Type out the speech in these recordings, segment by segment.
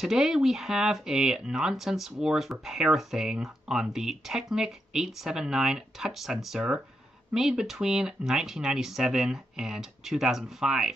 Today we have a Nonsense Wars repair thing on the Technic 879 touch sensor made between 1997 and 2005.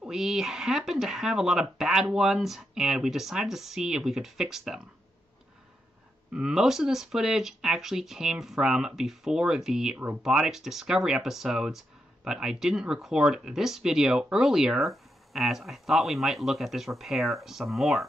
We happened to have a lot of bad ones and we decided to see if we could fix them. Most of this footage actually came from before the robotics discovery episodes, but I didn't record this video earlier as I thought we might look at this repair some more.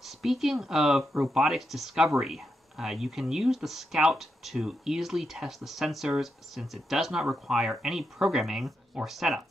Speaking of robotics discovery, uh, you can use the Scout to easily test the sensors since it does not require any programming or setup.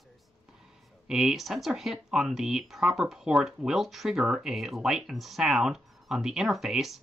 A sensor hit on the proper port will trigger a light and sound on the interface.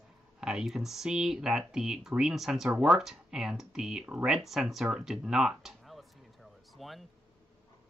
Uh, you can see that the green sensor worked and the red sensor did not.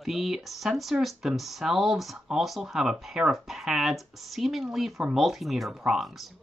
The sensors themselves also have a pair of pads seemingly for multimeter prongs.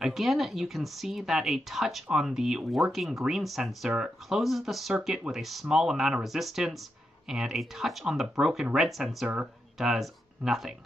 Again, you can see that a touch on the working green sensor closes the circuit with a small amount of resistance, and a touch on the broken red sensor does nothing.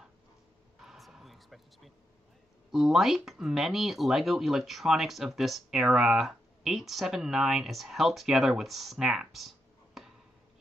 Like many LEGO electronics of this era, 879 is held together with snaps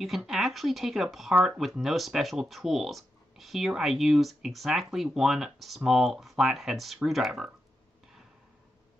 you can actually take it apart with no special tools. Here I use exactly one small flathead screwdriver.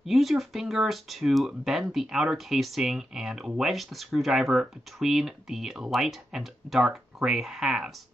Use your fingers to bend the outer casing and wedge the screwdriver between the light and dark gray halves.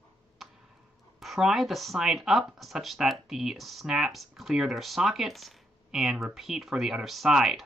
Pry the side up such that the snaps clear their sockets and repeat for the other side.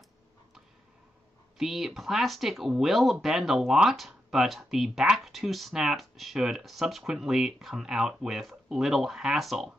The plastic will bend a lot, but the back two snaps should subsequently come out with little hassle.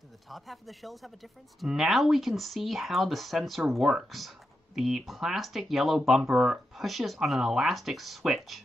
Do the top half of the shells have a difference? Too? Now we can see how the sensor works. The plastic yellow bumper pushes on an elastic switch.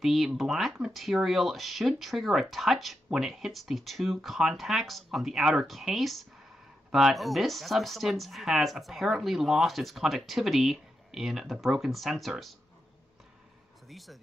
The black material should trigger a touch when it hits the two contacts on the outer case, but oh, this substance has apparently lost its conductivity in the broken sensors.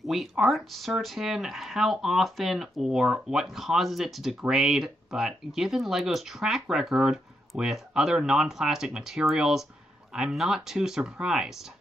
We aren't certain how often or what causes it to degrade, but given LEGO's track record with other non-plastic materials, I'm not too surprised.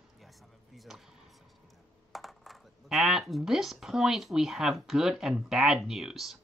At this point, we have good and bad news.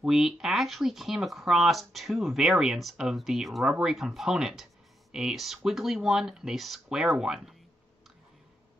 We actually came across two variants of the rubbery component, a squiggly one and a square one.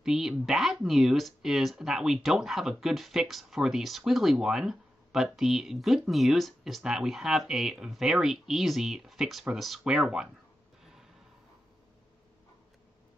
The bad news is that we don't have a good fix for the squiggly one, but the good news is that we have a very easy fix for the square one.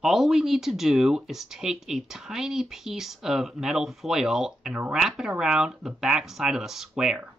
All we need to do is take a tiny piece of metal foil and wrap it around the back side of the square.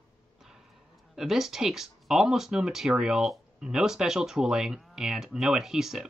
This takes almost no material, no special tooling, and no adhesive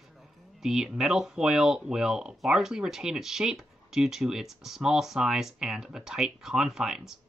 the metal foil will largely retain its shape due to its small size and the tight confines.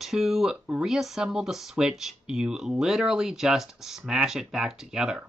To reassemble the switch, you literally just smash it back together.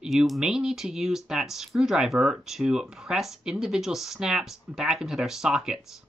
You may need to use that screwdriver to press individual snaps back into their sockets.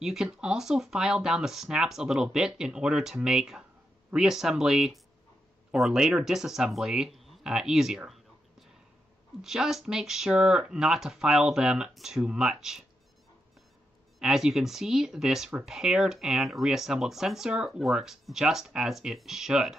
You can also file down the snaps a little bit in order to make reassembly or later disassembly uh, easier. Just make sure not to file them too much. As you can see, this repaired and reassembled sensor works just as it should.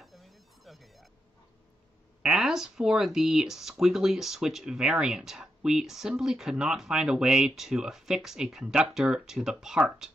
As for the squiggly switch variant, we simply could not find a way to affix a conductor to the part.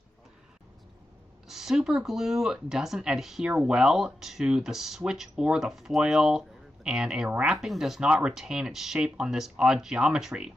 Super glue doesn't adhere well to the switch or the foil and a wrapping does not retain its shape on this odd geometry.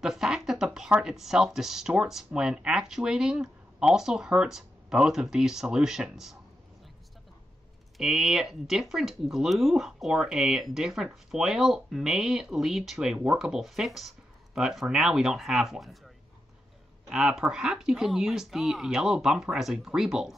The fact that the part itself distorts when actuating also hurts both of these solutions. A different glue or a different foil may lead to a workable fix, but for now we don't have one. Uh, perhaps you can use the yellow bumper as a greeble.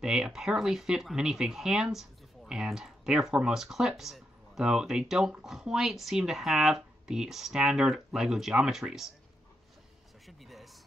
They apparently fit minifig hands, and therefore most clips, though they don't quite seem to have the standard LEGO geometries. So should be this.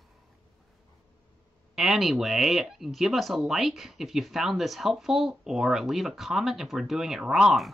Anyway, give us a like if you found this helpful, or leave a comment if we're doing it wrong.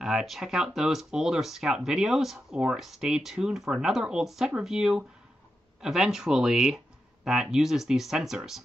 Uh, check out those older Scout videos, or stay tuned for another old set review eventually that uses these sensors.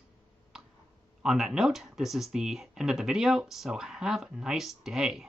On that note, this is the end of the video, so have a nice day.